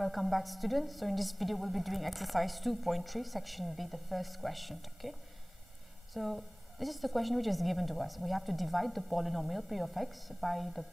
Welcome back students. So in this video we'll be doing exercise 2.3 section B the first question okay. So this is the question which is given to us. We have to divide the polynomial p of x by the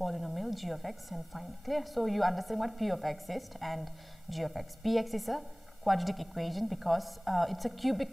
polynomial g of x and find clear. So you understand what p of x is and g of x. px is a quadratic equation because uh, it's a cubic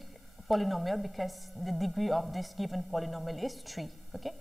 polynomial because the degree of this given polynomial is 3 okay.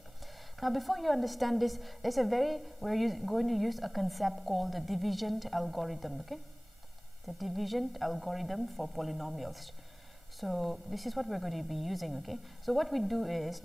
Now before you understand this, there's a very, we're going to use a concept called the division algorithm, okay? The division algorithm for polynomials. So this is what we're going to be using, okay? So what we do is,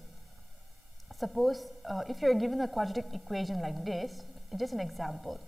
suppose uh, if you're given a quadratic equation like this, just an example.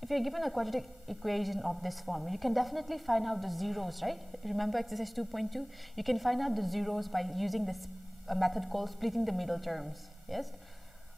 If you're given a quadratic equation of this form, you can definitely find out the zeros, right? Remember exercise 2.2? You can find out the zeros by using this a method called splitting the middle terms, yes?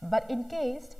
But in case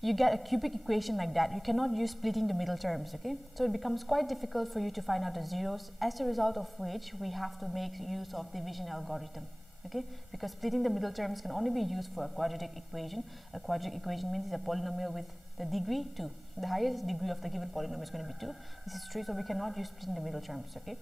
you get a cubic equation like that, you cannot use splitting the middle terms, okay? So it becomes quite difficult for you to find out the zeros, as a result of which we have to make use of division algorithm, okay? Because splitting the middle terms can only be used for a quadratic equation. A quadratic equation means it's a polynomial with the degree 2. The highest degree of the given polynomial is going to be 2. This is 3, so we cannot use splitting the middle terms, okay?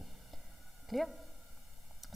Clear?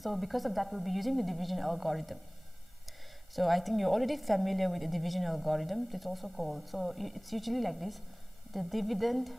So because of that, we'll be using the division algorithm. So I think you're already familiar with the division algorithm. It's also called, so it's usually like this. The dividend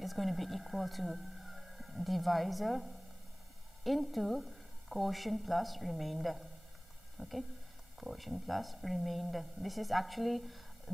is going to be equal to divisor into quotient plus remainder. Okay, quotient plus remainder. This is actually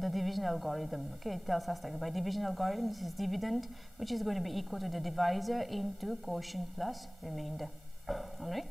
the division algorithm. Okay, it tells us that by division algorithm, this is dividend, which is going to be equal to the divisor into quotient plus remainder. All right.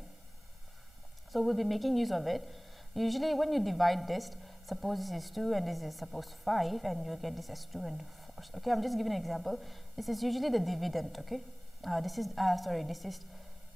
So we'll be making use of it. Usually when you divide this, suppose this is 2 and this is suppose 5 and you get this as 2 and 4. Okay, I'm just giving an example. This is usually the dividend, okay? Uh, this is, uh, sorry, this is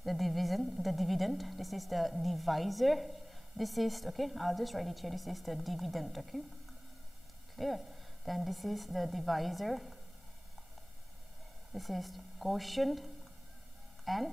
the division, the dividend. This is the divisor. This is, okay, I'll just write it here. This is the dividend, okay? Clear? Then this is the divisor. This is quotient and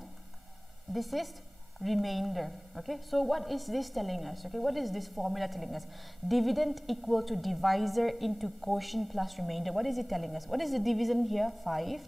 this is remainder okay? So what is this telling us okay? What is this formula telling us? Dividend equal to divisor into quotient plus remainder. What is it telling us? What is the division here? 5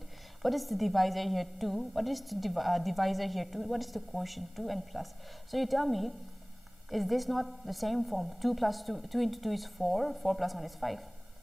what is the divisor here? 2 what is the div uh, divisor here? 2 what is the quotient? 2 and plus. So you tell me is this not the same form? 2 plus 2 2 into 2 is 4 4 plus 1 is 5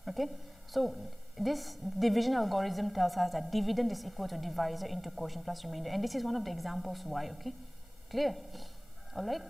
okay? So this division algorithm tells us that dividend is equal to divisor into quotient plus remainder. And this is one of the examples why okay clear? All right?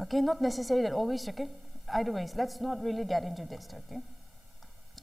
Okay not necessary that always okay? Either ways let's not really get into this okay?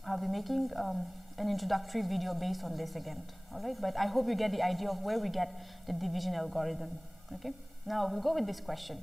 I'll be making um, an introductory video based on this again all right? But i hope you get the idea of where we get the division algorithm okay? Now we'll go with this question.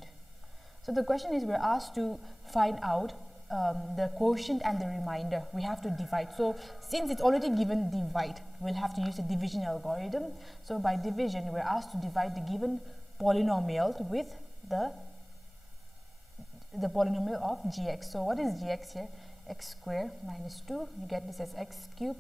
So the question is we're asked to find out um, the quotient and the remainder we have to divide. So since it's already given divide we'll have to use a division algorithm. So by division we're asked to divide the given polynomial with the the polynomial of gx. So what is gx here? x square minus 2, you get this as x cube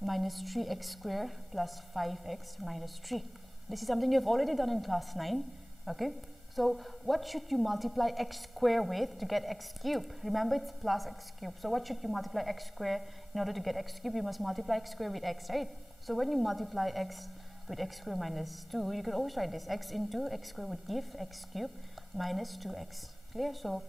minus 3x square plus 5x minus 3. This is something you have already done in class 9, okay? So what should you multiply x square with to get x cube? Remember it's plus x cube. So what should you multiply x square in order to get x cube? You must multiply x square with x, right? So when you multiply x with x squared minus 2, you can always write this x into x squared would give x cube minus 2x. Clear? So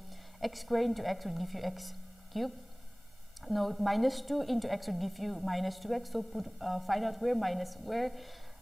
x squared into x would give you x cube. No, minus 2 into x would give you minus 2x. So put uh, find out where minus where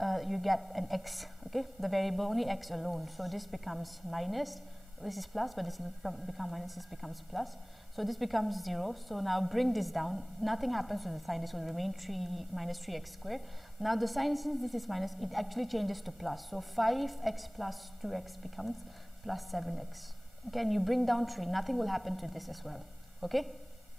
uh, you get an x. Okay, the variable only x alone. So this becomes minus. This is plus, but this become minus. This becomes plus. So this becomes 0. So now bring this down. Nothing happens to the sign. This will remain 3 minus 3x squared. Now the sign since this is minus, it actually changes to plus. So 5x plus 2x becomes plus 7x. Again, you bring down 3, nothing will happen to this as well. Okay?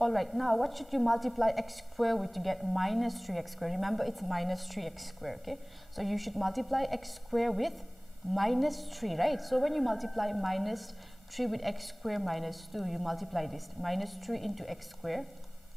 Alright, now what should you multiply x squared with to get minus 3x squared? Remember, it's minus 3x squared, okay? So you should multiply x squared with minus 3, right? So when you multiply minus 3 with x squared minus 2, you multiply this. Minus 3 into x squared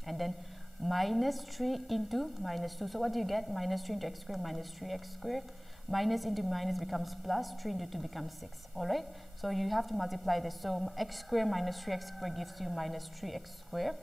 and then minus 3 into minus 2. So what do you get? Minus 3 into x squared minus 3x squared. Minus into minus becomes plus, 3 into 2 becomes 6. Alright? So you have to multiply this. So x squared minus 3x squared gives you minus 3x squared.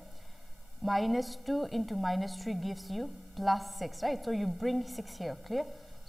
minus 2 into minus 3 gives you plus 6 right so you bring 6 here clear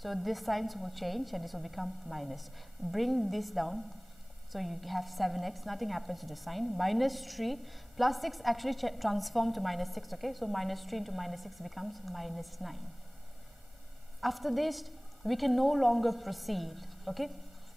so this signs will change and this will become minus. Bring this down. So you have 7x nothing happens to the sign. Minus 3 plus 6 actually transform to minus 6 okay? So minus 3 into minus 6 becomes minus 9 after this we can no longer proceed okay?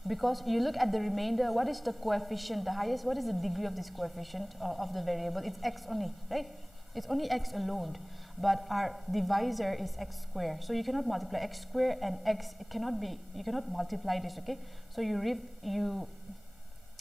Because you look at the remainder what is the coefficient the highest what is the degree of this coefficient uh, of the variable? It's x only right? It's only x alone but our divisor is x square. So you cannot multiply x square and x it cannot be you cannot multiply this okay? So you you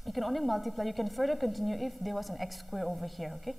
you can only multiply you can further continue if there was an x square over here okay?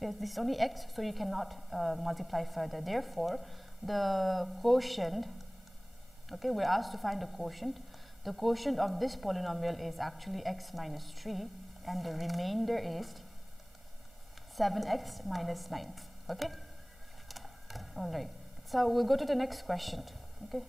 This is only x so you cannot uh, multiply further. Therefore the quotient okay we're asked to find the quotient. The quotient of this polynomial is actually x minus 3 and the remainder is 7x minus 9 okay all right. So we'll go to the next question okay?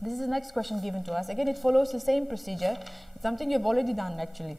This is the next question given to us. Again it follows the same procedure. It's something you've already done actually.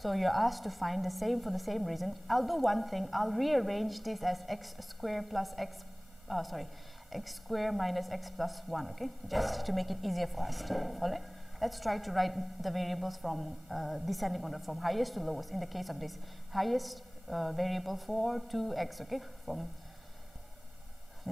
So you're asked to find the same for the same reason. I'll do one thing. I'll rearrange this as x squared plus x uh, sorry x squared minus x plus 1 okay? Just to make it easier for us. To all right? Let's try to write the variables from uh, descending order from highest to lowest. In the case of this highest uh, variable for 2x okay? From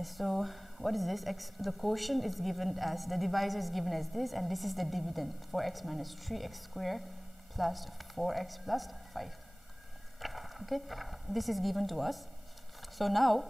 so what is this? X the quotient is given as the divisor is given as this and this is the dividend for x minus 3x square plus 4x plus 5 okay? This is given to us. So now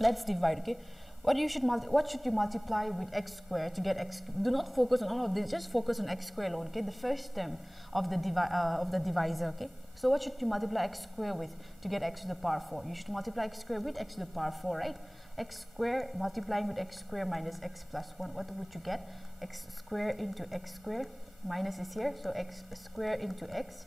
let's divide okay? What you should what should you multiply with x squared to get x do not focus on all of this just focus on x squared alone okay? The first term of the divi uh, of the divisor okay so what should you multiply x squared with to get x to the power 4 you should multiply x squared with x to the power 4 right? X squared multiplying with x squared minus x plus 1 what would you get? X squared into x squared minus is here so x squared into x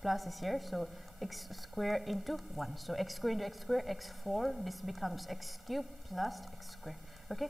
plus is here so x square into 1. So x square into x square, x4, this becomes x cube plus x square. Okay,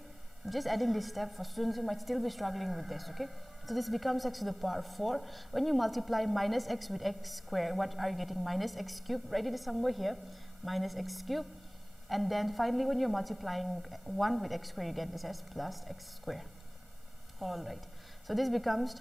just adding this step for students who might still be struggling with this. Okay, so this becomes x to the power 4. When you multiply minus x with x square, what are you getting? Minus x cube, write it somewhere here, minus x cube. And then finally, when you're multiplying 1 with x square, you get this as plus x square. All right. So this becomes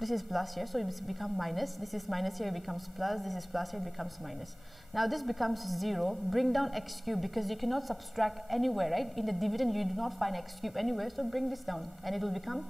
this is plus here. So it becomes minus. This is minus here. It becomes plus. This is plus here. It becomes minus. Now this becomes 0 bring down x cube because you cannot subtract anywhere right? In the dividend you do not find x cube anywhere. So bring this down and it will become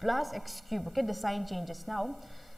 plus x cube okay the sign changes. Now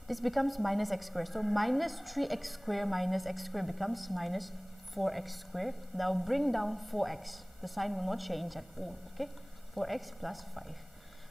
this becomes minus x square so minus 3x square minus x square becomes minus 4x square now bring down 4x the sign will not change at all. Okay 4x plus 5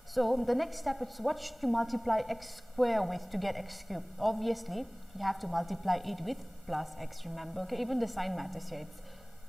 so the next step is what should you multiply x square with to get x cube? Obviously, you have to multiply it with plus x, remember, okay? Even the sign matters here, it's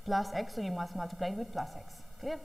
plus x, so you must multiply it with plus x, clear?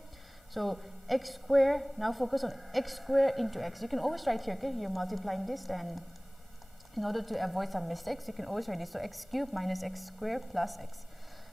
So x square, now focus on x square into x. You can always write here, okay? You're multiplying this, then in order to avoid some mistakes, you can always write this. So x cubed minus x square plus x.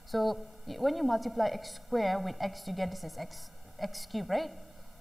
So when you multiply x square with x, you get this as x, x cube, right?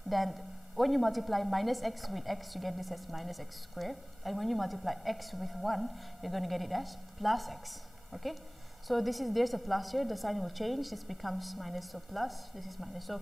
Then when you multiply minus x with x, you get this as minus x squared. And when you multiply x with 1, you're going to get it as plus x. Okay? So this is there's a plus here, the sign will change. This becomes minus, so plus, this is minus. So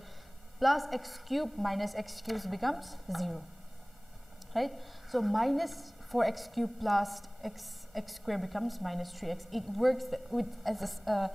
plus x cubed minus x cubed becomes 0. Right? So minus 4x cubed plus x, x squared becomes minus 3x. It works with as a, uh,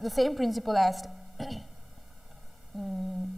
the same principle as mm,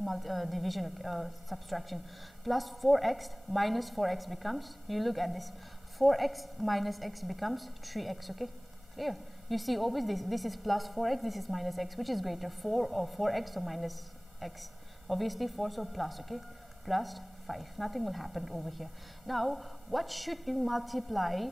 multi, uh, division uh, subtraction plus 4x minus 4x becomes you look at this 4x minus x becomes 3x okay clear you see always this this is plus 4x this is minus x which is greater 4 or 4x or minus x. Obviously 4 so plus okay? Plus 5 nothing will happen over here. Now what should you multiply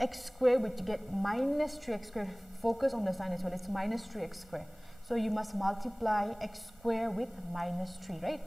x square which to get minus 3x square? Focus on the sign as well. It's minus 3x square. So you must multiply x square with minus 3, right?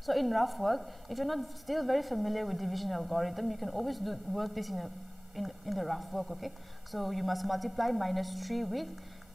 So in rough work, if you're not still very familiar with division algorithm, you can always do work this in, a, in, in the rough work, okay? So you must multiply minus 3 with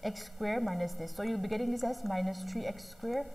x squared minus this. So you'll be getting this as minus 3x squared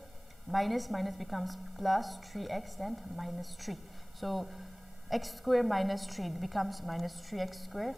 minus minus becomes plus 3x then minus 3. So x squared minus 3 becomes minus 3x squared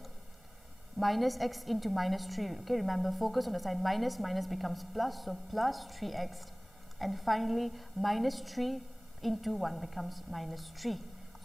minus x into minus 3 okay remember focus on the sign. Minus minus becomes plus so plus 3x and finally minus 3 into 1 becomes minus 3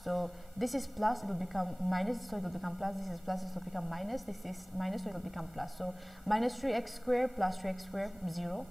so this is plus it will become minus so it will become plus this is plus this will become minus this is minus so it will become plus. So minus 3x squared plus 3x squared, 0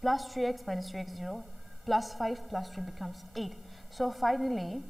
plus 3x minus 3x 0 plus 5 plus 3 becomes 8 so finally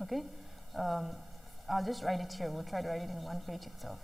okay um, I'll just write it here. We'll try to write it in one page itself.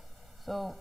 So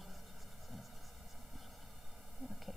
okay.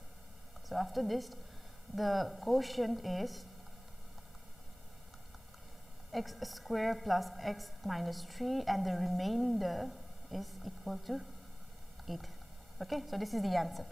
So after this the quotient is x square plus x minus 3 and the remainder is equal to 8 okay so this is the answer.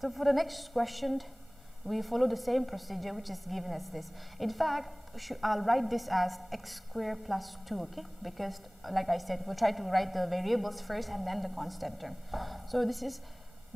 So for the next question we follow the same procedure which is given as this. In fact I'll write this as x square plus 2 okay? Because like I said we'll try to write the variables first and then the constant term. So this is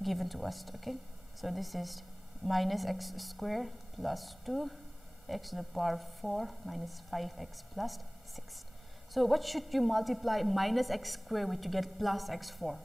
given to us okay? So this is minus x square plus 2 x to the power 4 minus 5x plus 6 so what should you multiply minus x square with to get plus x4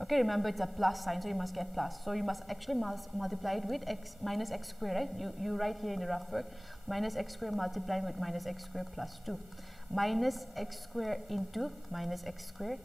okay remember it's a plus sign so you must get plus. So you must actually multiply it with x minus x square right? You you write here in the rough work minus x square multiplying with minus x square plus 2 minus x square into minus x square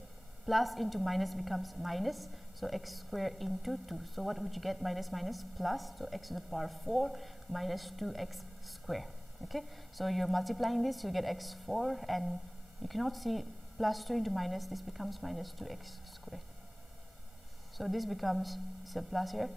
plus into minus becomes minus. So x square into 2 so what would you get? Minus minus plus. So x to the power 4 minus 2x square okay? So you're multiplying this you get x4 and you cannot see plus 2 into minus. This becomes minus 2x squared. So this becomes it's a plus here.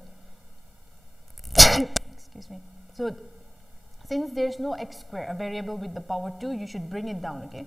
Excuse me. So since there's no x square, a variable with the power 2, you should bring it down, okay?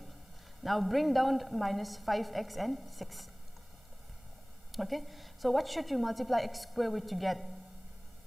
Now bring down minus 5x and 6. Okay, so what should you multiply x square with to get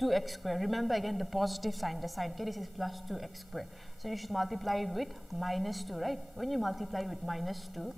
2x square? Remember again the positive sign, the sign, okay, this is plus 2x square. So you should multiply it with minus 2, right? When you multiply with minus 2,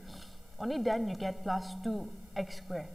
only then you get plus 2x square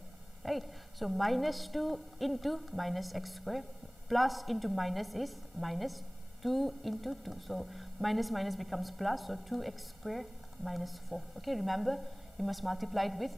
right so minus 2 into minus x square plus into minus is minus 2 into 2 so minus minus becomes plus so 2x square minus 4 okay remember you must multiply it with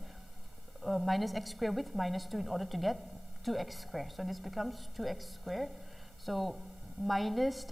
uh, minus x square with minus 2 in order to get 2x square. So this becomes 2x square. So minus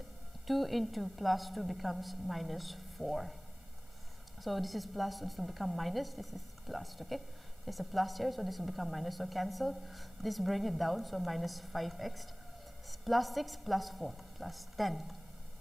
2 into plus 2 becomes minus 4 so this is plus this will become minus this is plus okay? There's a plus here so this will become minus. So cancel. This bring it down so minus 5x plus 6 plus 4 plus 10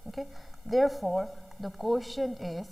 okay? Therefore the quotient is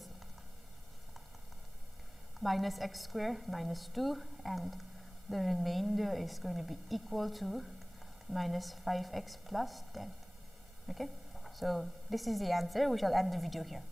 minus x squared minus 2 and the remainder is going to be equal to minus 5x plus 10 okay? So this is the answer. We shall end the video here